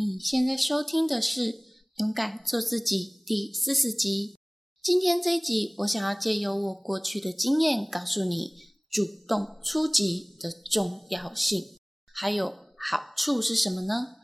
你现在收听的是《勇敢做自己》第四十集。今天这一集，我想要借由我过去的经验，告诉你主动出击的重要性，还有好处是什么呢？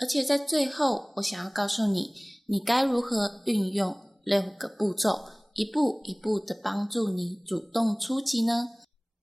而且在最后，我想要告诉你，你该如何运用六个步骤，一步一步的帮助你主动出击呢？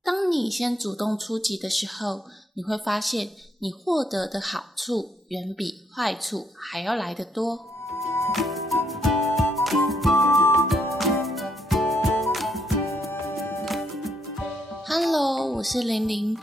当你先主动出击的时候，你会发现，你获得的好处远比坏处还要来得多。Hello，我是玲玲，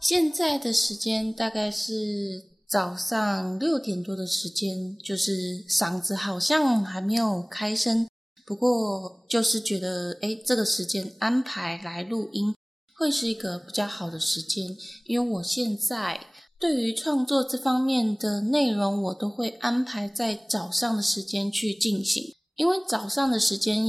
现在的时间大概是早上六点多的时间，就是嗓子好像还没有开声，不过就是觉得，哎，这个时间安排来录音。会是一个比较好的时间，因为我现在对于创作这方面的内容，我都会安排在早上的时间去进行，因为早上的时间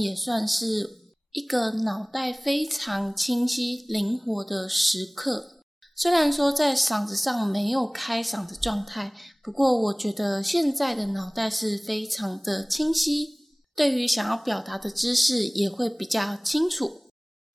也算是一个脑袋非常清晰、灵活的时刻。虽然说在嗓子上没有开嗓的状态，不过我觉得现在的脑袋是非常的清晰，对于想要表达的知识也会比较清楚。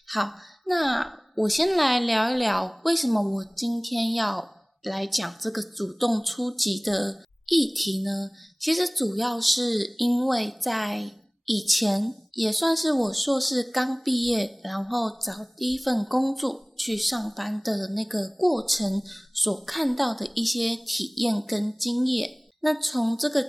好，那。我先来聊一聊，为什么我今天要来讲这个主动出击的议题呢？其实主要是因为在以前，也算是我硕士刚毕业，然后找第一份工作去上班的那个过程所看到的一些体验跟经验。那从这个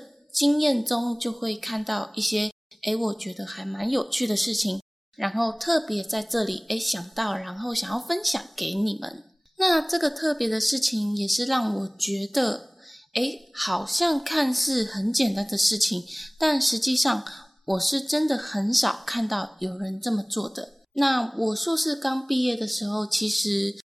经验中，就会看到一些，诶，我觉得还蛮有趣的事情。然后特别在这里，哎，想到，然后想要分享给你们。那这个特别的事情，也是让我觉得，哎，好像看似很简单的事情，但实际上我是真的很少看到有人这么做的。那我硕士刚毕业的时候，其实，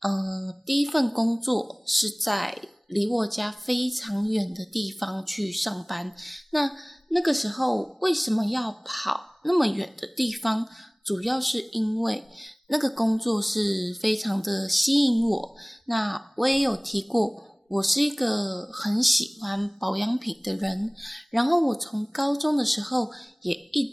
嗯，第一份工作是在离我家非常远的地方去上班。那那个时候为什么要跑？那么远的地方，主要是因为那个工作是非常的吸引我。那我也有提过，我是一个很喜欢保养品的人。然后我从高中的时候也一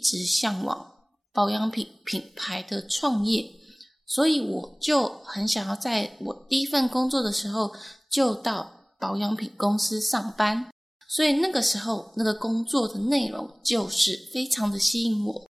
直向往保养品品牌的创业，所以我就很想要在我第一份工作的时候就到保养品公司上班。所以那个时候，那个工作的内容就是非常的吸引我。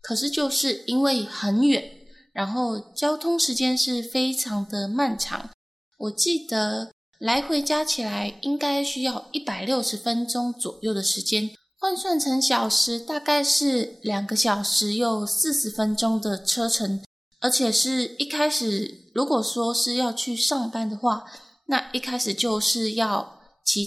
可是就是因为很远，然后交通时间是非常的漫长。我记得来回加起来应该需要一百六十分钟左右的时间，换算成小时大概是两个小时又四十分钟的车程。而且是一开始，如果说是要去上班的话，那一开始就是要骑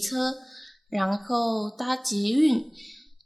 车。然后搭捷运，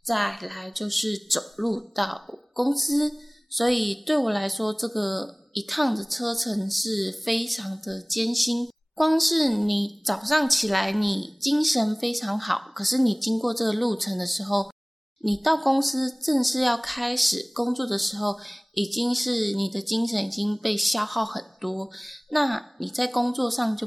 再来就是走路到公司，所以对我来说，这个一趟的车程是非常的艰辛。光是你早上起来，你精神非常好，可是你经过这个路程的时候，你到公司正式要开始工作的时候，已经是你的精神已经被消耗很多，那你在工作上就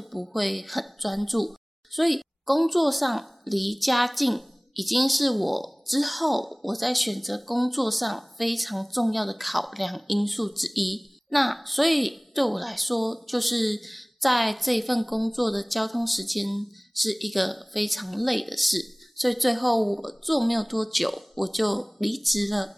不会很专注，所以。工作上离家近，已经是我之后我在选择工作上非常重要的考量因素之一。那所以对我来说，就是在这一份工作的交通时间是一个非常累的事。所以最后我做没有多久，我就离职了。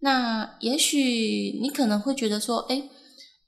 那也许你可能会觉得说，哎，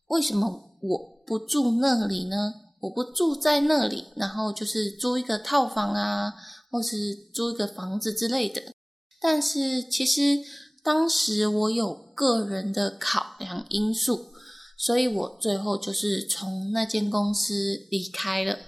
为什么我不住那里呢？我不住在那里，然后就是租一个套房啊，或是租一个房子之类的。但是其实当时我有个人的考量因素，所以我最后就是从那间公司离开了。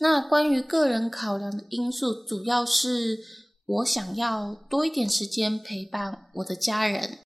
那关于个人考量的因素，主要是我想要多一点时间陪伴我的家人，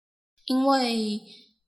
因为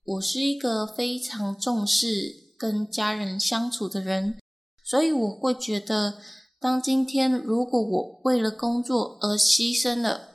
我是一个非常重视跟家人相处的人。所以我会觉得，当今天如果我为了工作而牺牲了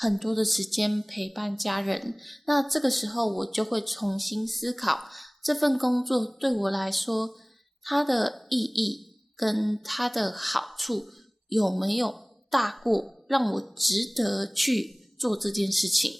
很多的时间陪伴家人，那这个时候我就会重新思考这份工作对我来说它的意义跟它的好处有没有大过让我值得去做这件事情。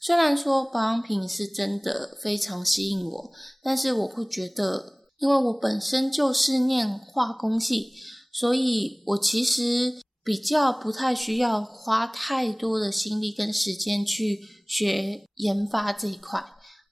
虽然说保养品是真的非常吸引我，但是我会觉得，因为我本身就是念化工系，所以我其实比较不太需要花太多的心力跟时间去学研发这一块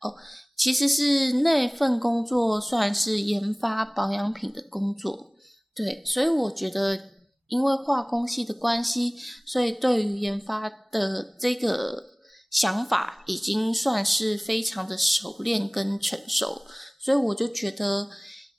哦。其实是那份工作算是研发保养品的工作，对，所以我觉得因为化工系的关系，所以对于研发的这个想法已经算是非常的熟练跟成熟，所以我就觉得，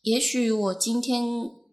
也许我今天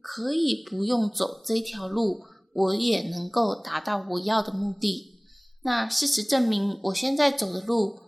可以不用走这条路，我也能够达到我要的目的。那事实证明，我现在走的路。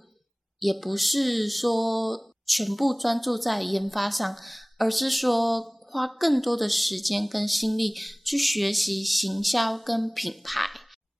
也不是说全部专注在研发上，而是说花更多的时间跟心力去学习行销跟品牌。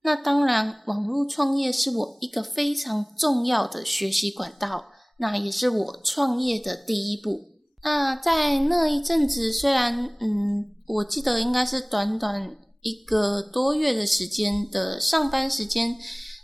那当然，网络创业是我一个非常重要的学习管道，那也是我创业的第一步。那在那一阵子，虽然嗯，我记得应该是短短一个多月的时间的上班时间，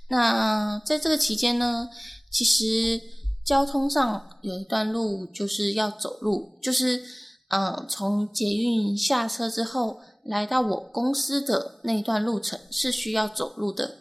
那在这个期间呢。其实交通上有一段路就是要走路，就是嗯，从捷运下车之后来到我公司的那一段路程是需要走路的。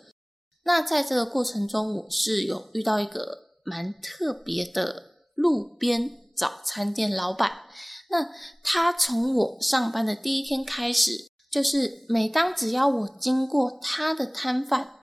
那在这个过程中，我是有遇到一个蛮特别的路边早餐店老板。那他从我上班的第一天开始，就是每当只要我经过他的摊贩。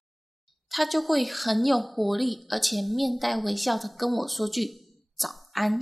他就会很有活力，而且面带微笑的跟我说句早安。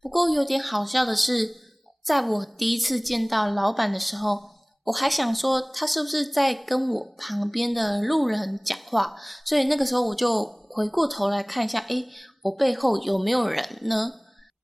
不过有点好笑的是，在我第一次见到老板的时候，我还想说他是不是在跟我旁边的路人讲话，所以那个时候我就回过头来看一下，诶，我背后有没有人呢？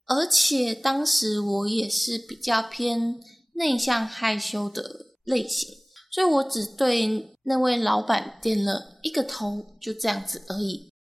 而且当时我也是比较偏内向害羞的类型。所以我只对那位老板点了一个头，就这样子而已。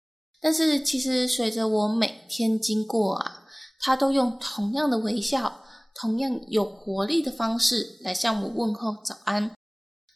但是其实随着我每天经过啊，他都用同样的微笑、同样有活力的方式来向我问候早安。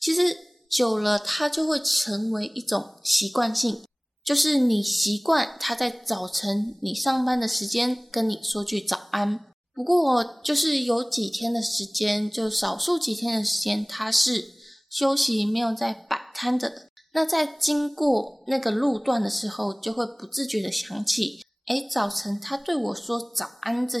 其实久了，他就会成为一种习惯性，就是你习惯他在早晨你上班的时间跟你说句早安。不过就是有几天的时间，就少数几天的时间，他是。休息没有在摆摊的，那在经过那个路段的时候，就会不自觉的想起，哎，早晨他对我说早安这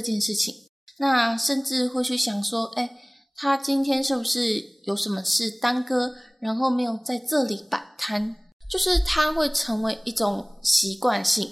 件事情。那甚至会去想说，哎，他今天是不是有什么事耽搁，然后没有在这里摆摊？就是他会成为一种习惯性。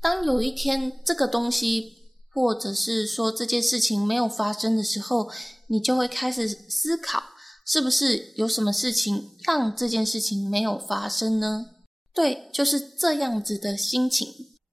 当有一天这个东西，或者是说这件事情没有发生的时候，你就会开始思考。是不是有什么事情让这件事情没有发生呢？对，就是这样子的心情。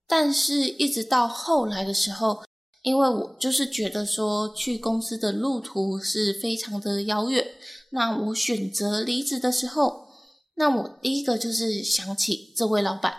但是，一直到后来的时候，因为我就是觉得说去公司的路途是非常的遥远，那我选择离职的时候，那我第一个就是想起这位老板。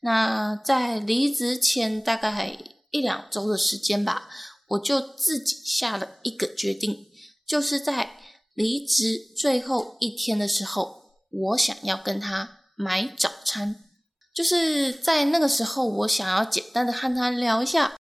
那在离职前大概一两周的时间吧，我就自己下了一个决定，就是在。离职最后一天的时候，我想要跟他买早餐，就是在那个时候，我想要简单的和他聊一下，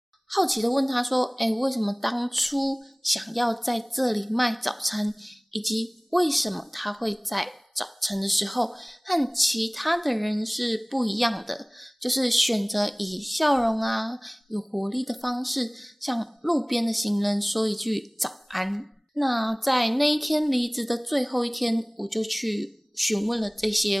好奇的问他说：“哎，为什么当初想要在这里卖早餐，以及为什么他会在早晨的时候和其他的人是不一样的？就是选择以笑容啊、有活力的方式，向路边的行人说一句早安。”那在那一天离职的最后一天，我就去询问了这些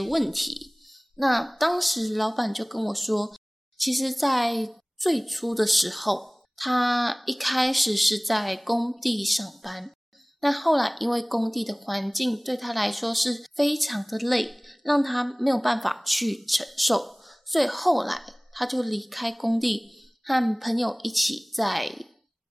问题。那当时老板就跟我说，其实，在最初的时候，他一开始是在工地上班，但后来因为工地的环境对他来说是非常的累，让他没有办法去承受，所以后来他就离开工地，和朋友一起在。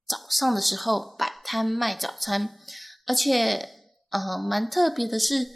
早上的时候摆摊卖早餐，而且，呃，蛮特别的是，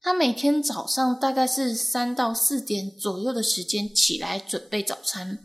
他每天早上大概是三到四点左右的时间起来准备早餐。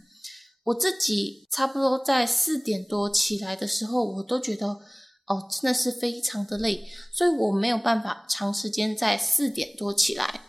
我自己差不多在四点多起来的时候，我都觉得，哦，真的是非常的累，所以我没有办法长时间在四点多起来。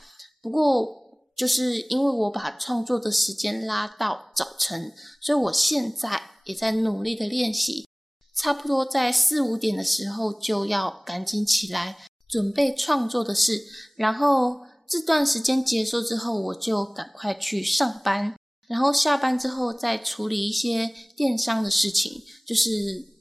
不过就是因为我把创作的时间拉到早晨，所以我现在也在努力的练习，差不多在四五点的时候就要赶紧起来准备创作的事，然后这段时间结束之后，我就赶快去上班。然后下班之后再处理一些电商的事情，就是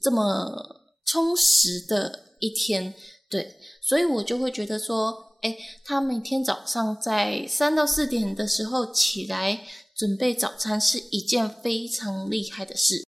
这么充实的一天，对，所以我就会觉得说，哎，他每天早上在三到四点的时候起来准备早餐是一件非常厉害的事，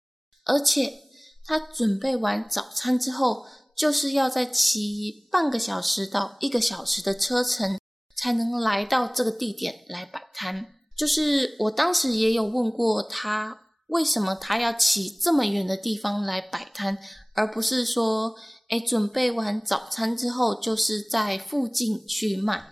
而且他准备完早餐之后，就是要再骑半个小时到一个小时的车程，才能来到这个地点来摆摊。就是我当时也有问过他，为什么他要骑这么远的地方来摆摊，而不是说，哎，准备完早餐之后就是在附近去卖。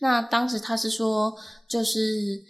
那当时他是说，就是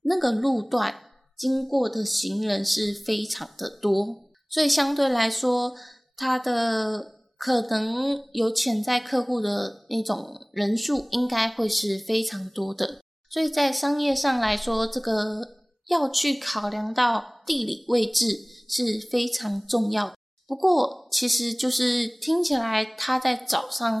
那个路段经过的行人是非常的多，所以相对来说，他的可能有潜在客户的那种人数应该会是非常多的。所以在商业上来说，这个要去考量到地理位置是非常重要的。不过，其实就是听起来他在早上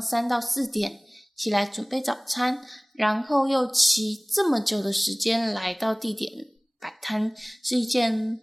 三到四点起来准备早餐，然后又骑这么久的时间来到地点摆摊，是一件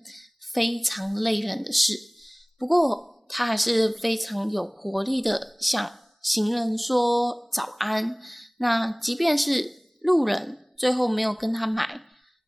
非常累人的事。不过，他还是非常有活力的向行人说早安。那即便是路人。最后没有跟他买，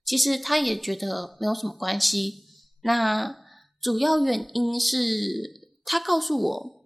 其实他也觉得没有什么关系。那主要原因是他告诉我，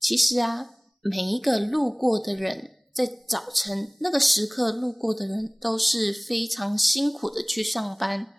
其实啊，每一个路过的人，在早晨那个时刻路过的人，都是非常辛苦的去上班。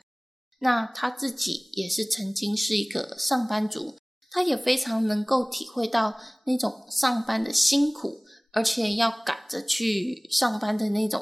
那他自己也是曾经是一个上班族，他也非常能够体会到那种上班的辛苦，而且要赶着去上班的那种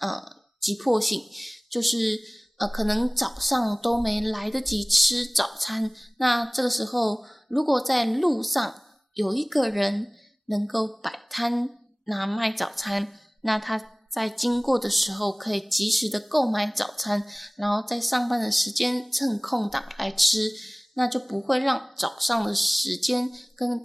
呃。急迫性就是呃，可能早上都没来得及吃早餐。那这个时候，如果在路上有一个人能够摆摊拿卖早餐，那他在经过的时候可以及时的购买早餐，然后在上班的时间趁空档来吃，那就不会让早上的时间跟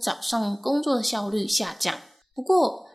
早上工作的效率下降。不过，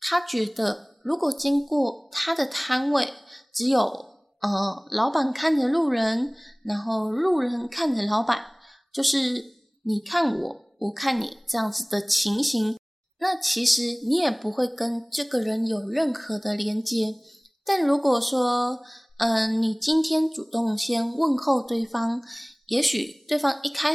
他觉得。如果经过他的摊位，只有呃老板看着路人，然后路人看着老板，就是你看我，我看你这样子的情形，那其实你也不会跟这个人有任何的连接。但如果说，嗯，你今天主动先问候对方，也许对方一开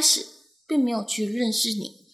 始并没有去认识你，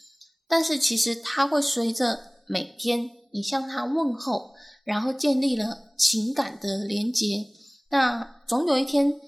但是其实他会随着每天你向他问候。然后建立了情感的连接，那总有一天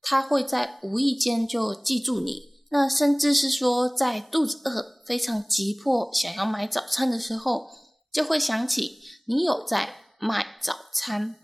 他会在无意间就记住你。那甚至是说，在肚子饿、非常急迫想要买早餐的时候，就会想起你有在卖早餐，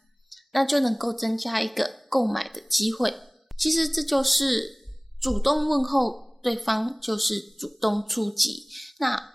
那就能够增加一个购买的机会。其实这就是主动问候对方，就是主动出击。那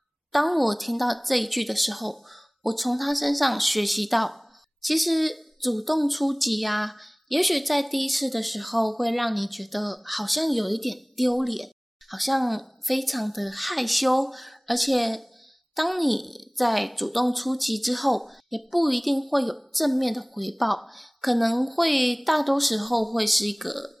当我听到这一句的时候，我从他身上学习到，其实主动出击啊，也许在第一次的时候会让你觉得好像有一点丢脸，好像非常的害羞，而且当你在主动出击之后，也不一定会有正面的回报，可能会大多时候会是一个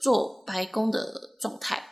做白工的状态。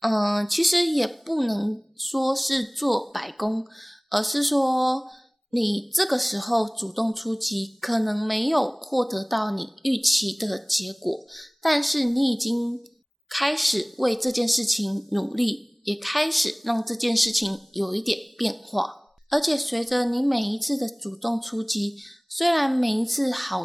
嗯，其实也不能说是做白工，而是说。你这个时候主动出击，可能没有获得到你预期的结果，但是你已经开始为这件事情努力，也开始让这件事情有一点变化。而且随着你每一次的主动出击，虽然每一次好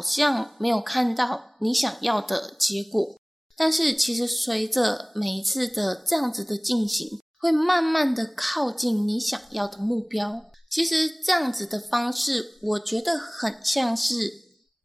像没有看到你想要的结果，但是其实随着每一次的这样子的进行，会慢慢的靠近你想要的目标。其实这样子的方式，我觉得很像是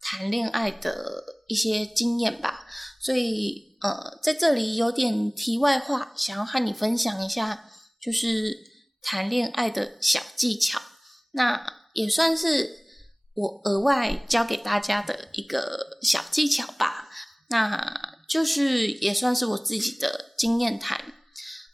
谈恋爱的一些经验吧。所以，呃，在这里有点题外话，想要和你分享一下，就是谈恋爱的小技巧。那也算是我额外教给大家的一个小技巧吧。那就是也算是我自己的经验谈，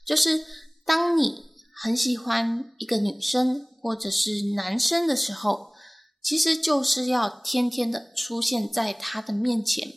就是当你很喜欢一个女生或者是男生的时候，其实就是要天天的出现在他的面前，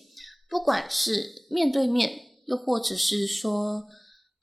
不管是面对面，又或者是说，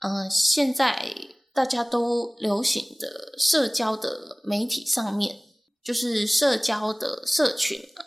嗯，现在大家都流行的社交的媒体上面，就是社交的社群啊。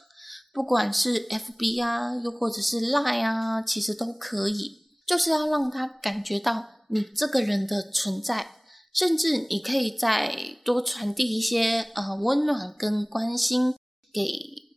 不管是 FB 啊，又或者是 Line 啊，其实都可以，就是要让他感觉到你这个人的存在，甚至你可以再多传递一些呃温暖跟关心给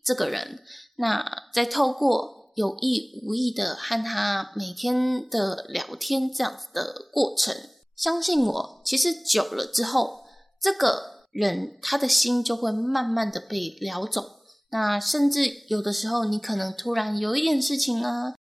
这个人。那再透过有意无意的和他每天的聊天这样子的过程，相信我，其实久了之后，这个人他的心就会慢慢的被撩走。那甚至有的时候，你可能突然有一点事情啊，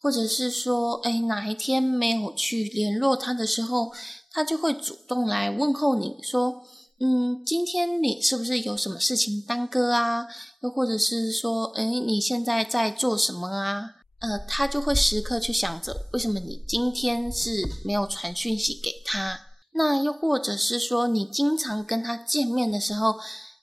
或者是说，哎，哪一天没有去联络他的时候，他就会主动来问候你说，嗯，今天你是不是有什么事情耽搁啊？又或者是说，哎，你现在在做什么啊？呃，他就会时刻去想着，为什么你今天是没有传讯息给他？那又或者是说，你经常跟他见面的时候。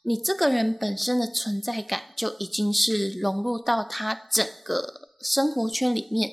你这个人本身的存在感就已经是融入到他整个生活圈里面，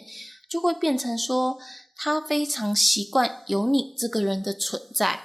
就会变成说他非常习惯有你这个人的存在。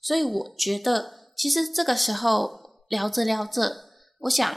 所以我觉得，其实这个时候聊着聊着，我想，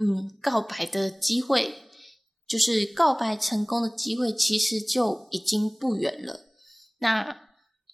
嗯，告白的机会，就是告白成功的机会，其实就已经不远了。那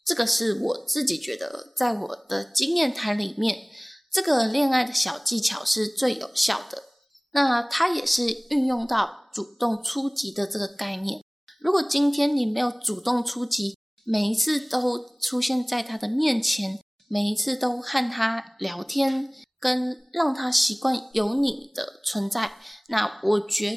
这个是我自己觉得，在我的经验谈里面。这个恋爱的小技巧是最有效的，那它也是运用到主动出击的这个概念。如果今天你没有主动出击，每一次都出现在他的面前，每一次都和他聊天，跟让他习惯有你的存在，那我觉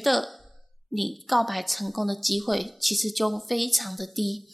得你告白成功的机会其实就非常的低。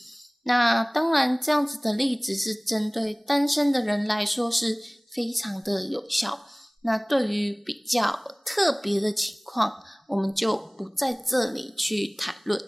那当然，这样子的例子是针对单身的人来说是。非常的有效。那对于比较特别的情况，我们就不在这里去谈论。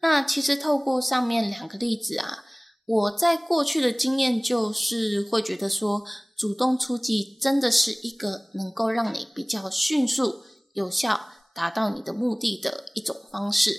那其实透过上面两个例子啊，我在过去的经验就是会觉得说，主动出击真的是一个能够让你比较迅速、有效达到你的目的的一种方式。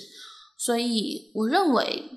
所以我认为。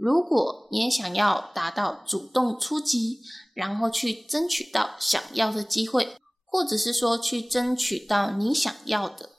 如果你也想要达到主动出击，然后去争取到想要的机会，或者是说去争取到你想要的，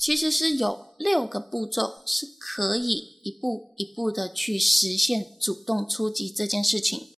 其实是有六个步骤是可以一步一步的去实现主动出击这件事情。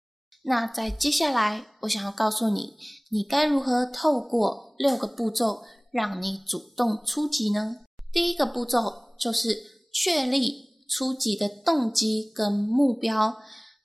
那在接下来，我想要告诉你，你该如何透过六个步骤让你主动出击呢？第一个步骤就是确立。初级的动机跟目标，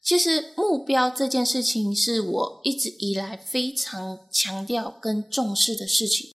其实目标这件事情是我一直以来非常强调跟重视的事情，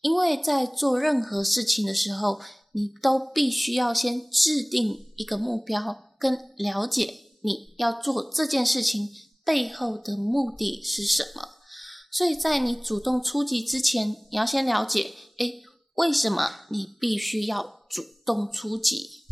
因为在做任何事情的时候，你都必须要先制定一个目标，跟了解你要做这件事情背后的目的是什么。所以在你主动出击之前，你要先了解，诶，为什么你必须要主动出击？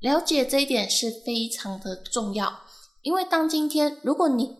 了解这一点是非常的重要，因为当今天如果你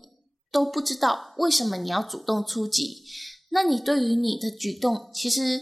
都不知道为什么你要主动出击，那你对于你的举动，其实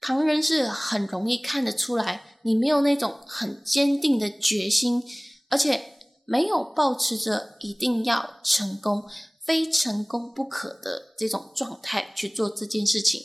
旁人是很容易看得出来，你没有那种很坚定的决心，而且没有保持着一定要成功、非成功不可的这种状态去做这件事情，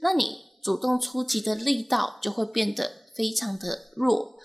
那你主动出击的力道就会变得非常的弱。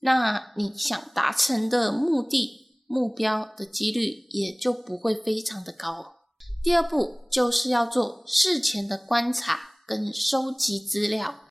那你想达成的目的目标的几率也就不会非常的高。第二步就是要做事前的观察跟收集资料。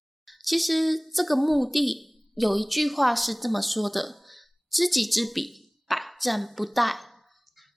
其实这个目的有一句话是这么说的：“知己知彼，百战不殆。”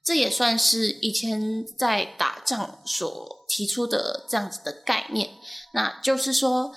这也算是以前在打仗所提出的这样子的概念。那就是说，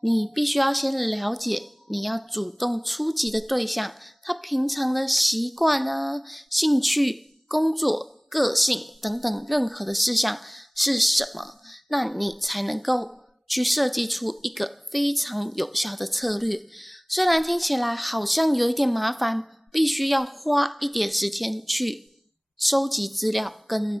你必须要先了解。你要主动出击的对象，他平常的习惯啊、兴趣、工作、个性等等任何的事项是什么？那你才能够去设计出一个非常有效的策略，虽然听起来好像有一点麻烦，必须要花一点时间去收集资料跟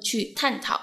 去探讨，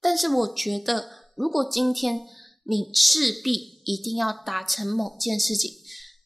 但是我觉得，如果今天你势必一定要达成某件事情，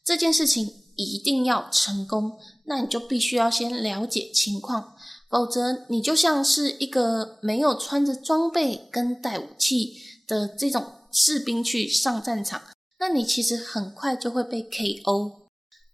这件事情一定要成功，那你就必须要先了解情况，否则你就像是一个没有穿着装备跟带武器的这种士兵去上战场。那你其实很快就会被 KO。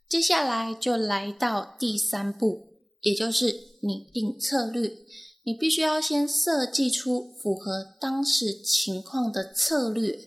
接下来就来到第三步，也就是拟定策略。你必须要先设计出符合当时情况的策略，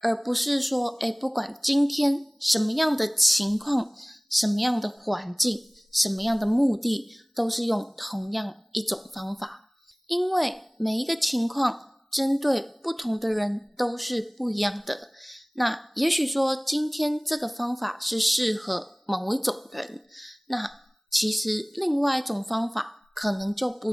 而不是说，哎，不管今天什么样的情况、什么样的环境、什么样的目的，都是用同样一种方法，因为每一个情况针对不同的人都是不一样的。那也许说今天这个方法是适合某一种人，那其实另外一种方法可能就不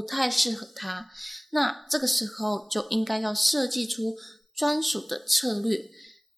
太适合他。那这个时候就应该要设计出专属的策略，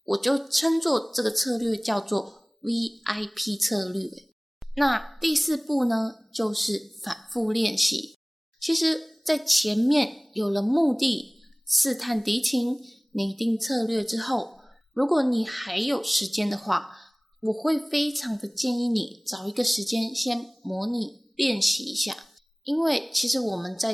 我就称作这个策略叫做 VIP 策略。那第四步呢，就是反复练习。其实，在前面有了目的、试探敌情、拟定策略之后。如果你还有时间的话，我会非常的建议你找一个时间先模拟练习一下，因为其实我们在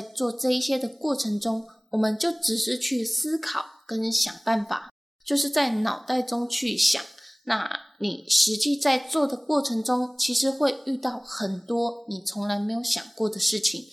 做这一些的过程中，我们就只是去思考跟想办法，就是在脑袋中去想。那你实际在做的过程中，其实会遇到很多你从来没有想过的事情。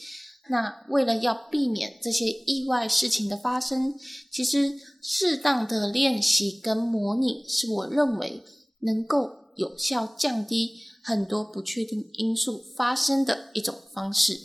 那为了要避免这些意外事情的发生，其实适当的练习跟模拟是我认为能够有效降低很多不确定因素发生的一种方式。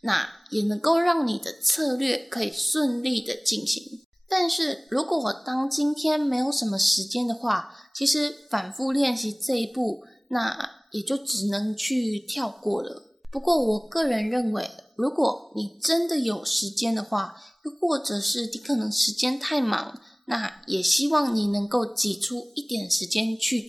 那也能够让你的策略可以顺利的进行。但是如果当今天没有什么时间的话，其实反复练习这一步，那也就只能去跳过了。不过我个人认为。如果你真的有时间的话，又或者是你可能时间太忙，那也希望你能够挤出一点时间去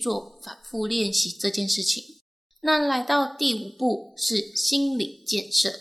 做反复练习这件事情。那来到第五步是心理建设。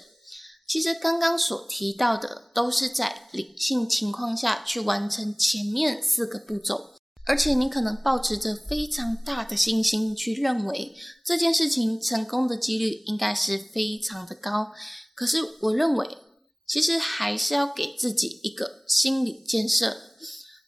其实刚刚所提到的都是在理性情况下去完成前面四个步骤。而且你可能抱持着非常大的信心去认为这件事情成功的几率应该是非常的高。可是我认为，其实还是要给自己一个心理建设，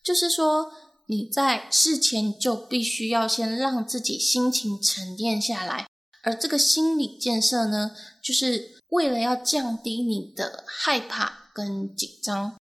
就是说你在事前就必须要先让自己心情沉淀下来。而这个心理建设呢，就是为了要降低你的害怕跟紧张。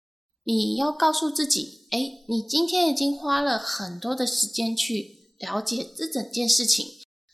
你要告诉自己，哎，你今天已经花了很多的时间去了解这整件事情，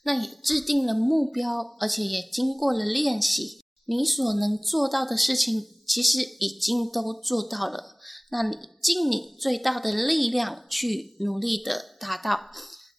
那也制定了目标，而且也经过了练习。你所能做到的事情，其实已经都做到了。那你尽你最大的力量去努力的达到，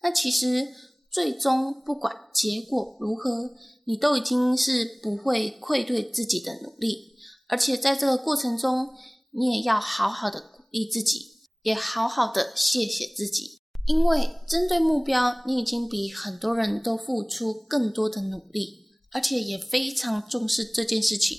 那其实最终不管结果如何，你都已经是不会愧对自己的努力，而且在这个过程中。你也要好好的鼓励自己，也好好的谢谢自己，因为针对目标，你已经比很多人都付出更多的努力，而且也非常重视这件事情。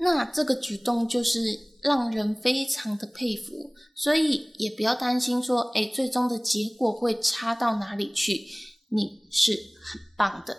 那这个举动就是让人非常的佩服，所以也不要担心说，哎，最终的结果会差到哪里去？你是很棒的。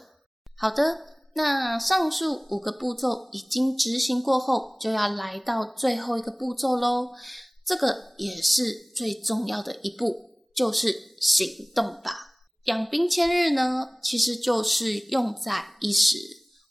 好的。那上述五个步骤已经执行过后，就要来到最后一个步骤喽。这个也是最重要的一步，就是行动吧。养兵千日呢，其实就是用在一时。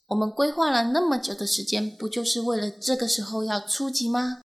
我们规划了那么久的时间，不就是为了这个时候要出击吗？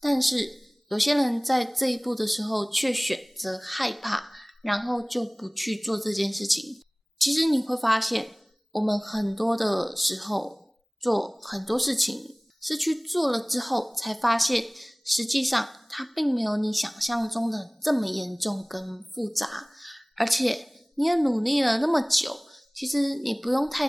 但是有些人在这一步的时候却选择害怕，然后就不去做这件事情。其实你会发现。我们很多的时候做很多事情，是去做了之后才发现，实际上它并没有你想象中的这么严重跟复杂。而且你也努力了那么久，其实你不用太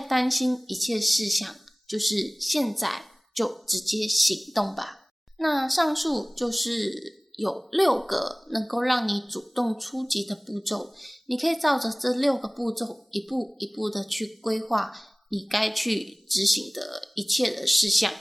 担心一切事项，就是现在就直接行动吧。那上述就是有六个能够让你主动出击的步骤，你可以照着这六个步骤一步一步的去规划你该去执行的一切的事项。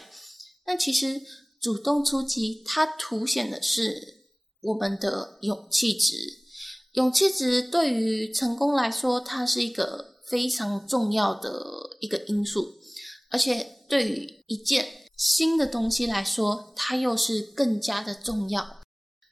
那其实主动出击，它凸显的是我们的勇气值。勇气值对于成功来说，它是一个非常重要的一个因素，而且对于一件新的东西来说，它又是更加的重要。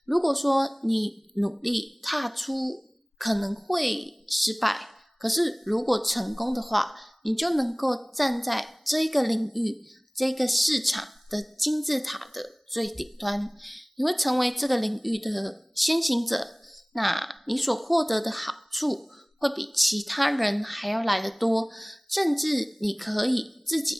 如果说你努力踏出，可能会失败；可是如果成功的话，你就能够站在这一个领域、这个市场的金字塔的最顶端，你会成为这个领域的先行者。那你所获得的好处会比其他人还要来得多，甚至你可以自己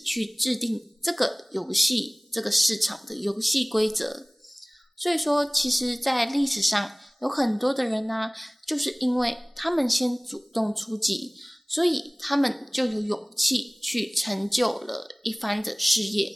去制定这个游戏、这个市场的游戏规则。所以说，其实，在历史上有很多的人呢，就是因为他们先主动出击，所以他们就有勇气去成就了一番的事业。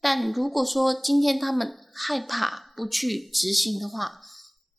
但如果说今天他们害怕不去执行的话，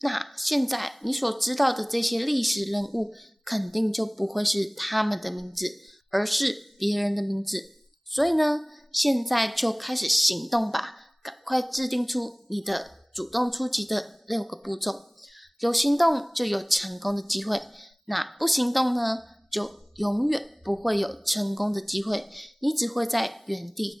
那现在你所知道的这些历史人物，肯定就不会是他们的名字，而是别人的名字。所以呢，现在就开始行动吧，赶快制定出你的。主动出击的六个步骤，有行动就有成功的机会。那不行动呢，就永远不会有成功的机会，你只会在原地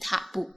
踏步。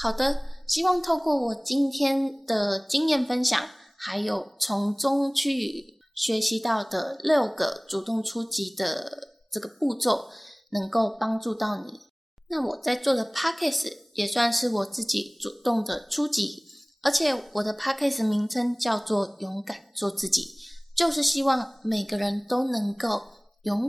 好的，希望透过我今天的经验分享，还有从中去学习到的六个主动出击的这个步骤，能够帮助到你。那我在做的 p a c k a g e 也算是我自己主动的出击。而且我的 p a c k a g e 名称叫做“勇敢做自己”，就是希望每个人都能够勇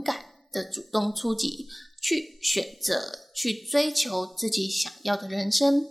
敢的主动出击，去选择、去追求自己想要的人生。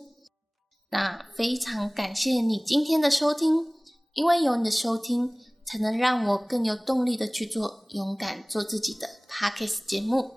那非常感谢你今天的收听，因为有你的收听，才能让我更有动力的去做“勇敢做自己”的 p a c k a g e 节目。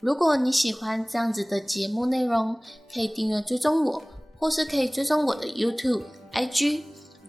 如果你喜欢这样子的节目内容，可以订阅追踪我。或是可以追踪我的 YouTube、IG，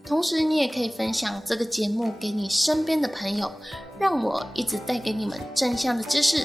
同时你也可以分享这个节目给你身边的朋友，让我一直带给你们正向的知识，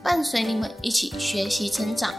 伴随你们一起学习成长。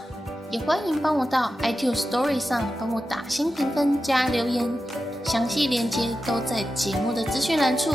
也欢迎帮我到 iTunes Story 上帮我打新评分加留言，详细链接都在节目的资讯栏处。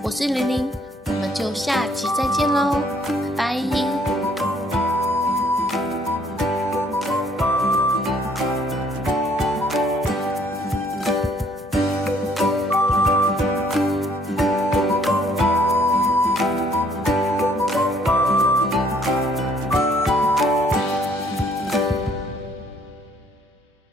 我是玲玲，我们就下期再见喽，拜拜。